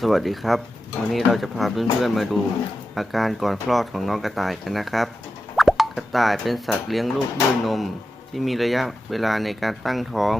สวัสดีครับ วันนี้เราจะพาเพื่อนๆมาดูอาการก่อนคลอดของน้องกระต่ายกันนะครับ กระต่ายเป็นสัตว์เลี้ยงลูกด้วยนม ที่มีระยะเวลาในการตั้งท้อง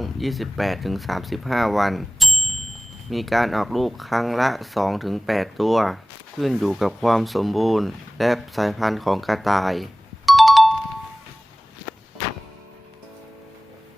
28-35 วัน มีการออกลูกครั้งละ 2-8 ตัว ขึ้นอยู่กับความสมบูรณ์ และสายพันธุ์ของกระต่าย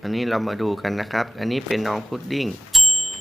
อันนี้เรามาดูกันนะครับ อันนี้เป็นน้องพุดดิ้ง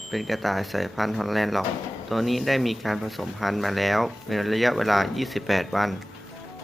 เป็นกระต่ายสายพันธุ์ฮอลแลนด์หลอก ตัวนี้ได้มีการผสมพันธุ์มาแล้วเป็นระยะเวลา 28 วัน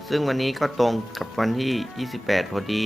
ซึ่งวันนี้ก็ตรงกับวันที่ 28 พอดี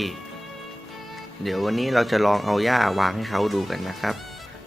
เดี๋ยววันนี้เราจะลองเอาหญ้าวางให้เขาดูกันนะครับ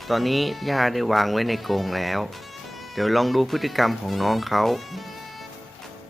ตอนนี้หญ้าได้วางไว้ในกรงแล้ว เดี๋ยวลองดูพฤติกรรมของน้องเขา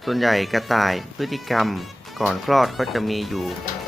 ส่วนใหญ่กระต่ายพฤติกรรมก่อนคลอดก็จะมีอยู่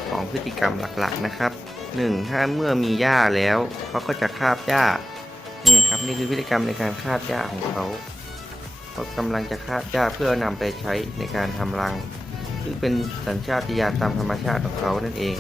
สองพฤติกรรมหลักๆนะครับ 1. ถ้าเมื่อมีหญ้าแล้วเขาก็จะคาบหญ้า นี่ครับนี่คือพฤติกรรมในการคาบหญ้าของเขาเขากำลังจะคาบหญ้าเพื่อนำไปใช้ในการทำรัง ซึ่งเป็นสัญชาตญาณตามธรรมชาติของเขานั่นเอง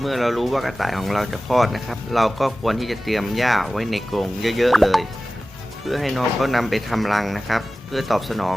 เมื่อเรารู้ว่ากระต่ายของเราจะคลอดนะครับ เราก็ควรที่จะเตรียมหญ้าไว้ในกรงเยอะๆเลย เพื่อให้น้องเขานำไปทำรังนะครับ เพื่อตอบสนอง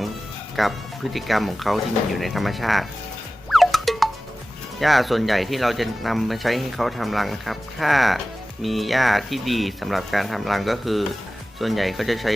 กับพฤติกรรมของเขาที่มีอยู่ในธรรมชาติหญ้าส่วนใหญ่ที่เราจะนำมาใช้ให้เขาทำรังนะครับ ถ้า มีหญ้าที่ดีสำหรับการทำรังก็คือ ส่วนใหญ่เขาจะใช้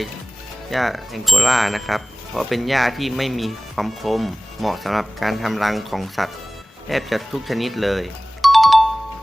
หญ้าแองโกลานะครับ เพราะเป็นหญ้าที่ไม่มีความคม เหมาะสำหรับการทำรังของสัตว์แทบจะทุกชนิดเลย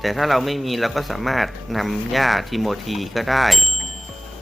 แต่ถ้าเราไม่มีเราก็สามารถนำหญ้าทิโมธีก็ได้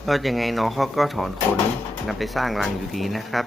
ก็ยังไงน้องเขาก็ถอนขนนำไปสร้างรังอยู่ดีนะครับ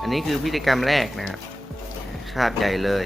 อันนี้คือพฤติกรรมแรกนะครับคาบใหญ่เลย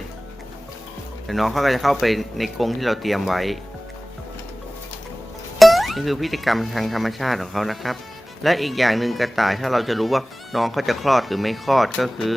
เดี๋ยวน้องเขาก็จะเข้าไปในกรงที่เราเตรียมไว้ นี่คือพฤติกรรมทางธรรมชาติของเขานะครับ และอีกอย่างหนึ่งกระต่ายถ้าเราจะรู้ว่าน้องเขาจะคลอดหรือไม่คลอดก็คือ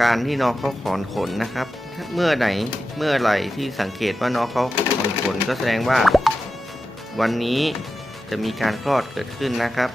การที่น้องเขาถอนขนนะครับ เมื่อไหนเมื่อไหร่ที่สังเกตว่าน้องเขาถอนขนก็แสดงว่า วันนี้จะมีการคลอดเกิดขึ้นนะครับ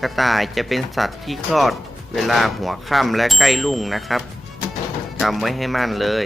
กระต่ายจะเป็นสัตว์ที่คลอดเวลาหัวค่ำและใกล้รุ่งนะครับจำไว้ให้มั่นเลย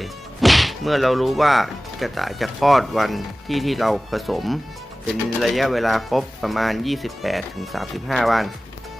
เมื่อเรารู้ว่ากระต่ายจะคลอดวันที่ที่เราผสม เป็นระยะเวลาครบประมาณ 28-35 วัน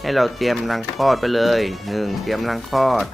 ให้เราเตรียมรังคลอดไปเลย 1. เตรียมรังคลอด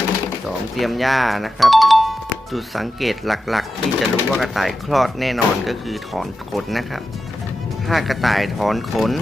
2. เตรียมหญ้านะครับจุดสังเกตหลักๆ ที่จะรู้ว่ากระต่ายคลอดแน่นอนก็คือถอนขนนะครับ ถ้ากระต่ายถอนขน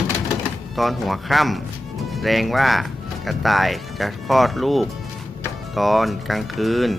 ตอนหัวค่ำแสดงว่ากระต่ายจะคลอดลูก ตอนกลางคืน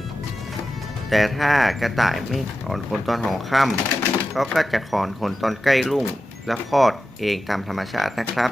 แต่ถ้ากระต่ายไม่ถอนขนตอนหัวค่ำเขาก็จะถอนขนตอนใกล้รุ่ง และคลอดเองตามธรรมชาตินะครับ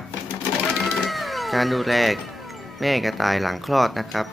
การดูแลแม่กระต่ายหลังคลอดนะครับ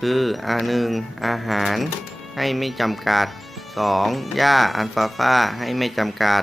คืออาหนึ่งอาหารให้ไม่จำกัด 2. หญ้าอัลฟาฟาให้ไม่จำกัด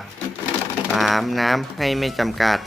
3. น้ำให้ไม่จำกัด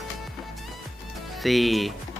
4.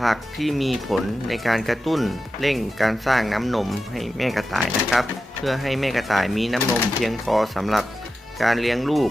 ผักที่มีผลในการกระตุ้นเร่งการสร้างน้ำนมให้แม่กระต่ายนะครับ เพื่อให้แม่กระต่ายมีน้ำนมเพียงพอสำหรับการเลี้ยงลูก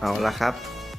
เอาละครับ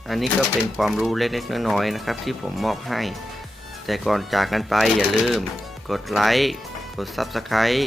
อันนี้ก็เป็นความรู้เล็กๆน้อยๆนะครับ ที่ผมมอบให้ แต่ก่อนจากกันไปอย่าลืม กดไลค์กด Subscribe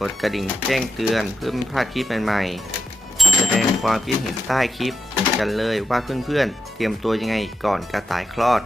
กดกระดิ่งแจ้งเตือนเพื่อไม่พลาดคลิปใหม่ๆแสดงความคิดเห็นใต้คลิปกันเลยว่าเพื่อนๆเตรียมตัวยังไงก่อนกระต่ายคลอด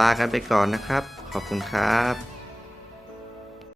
ลากันไปก่อนนะครับ ขอบคุณครับ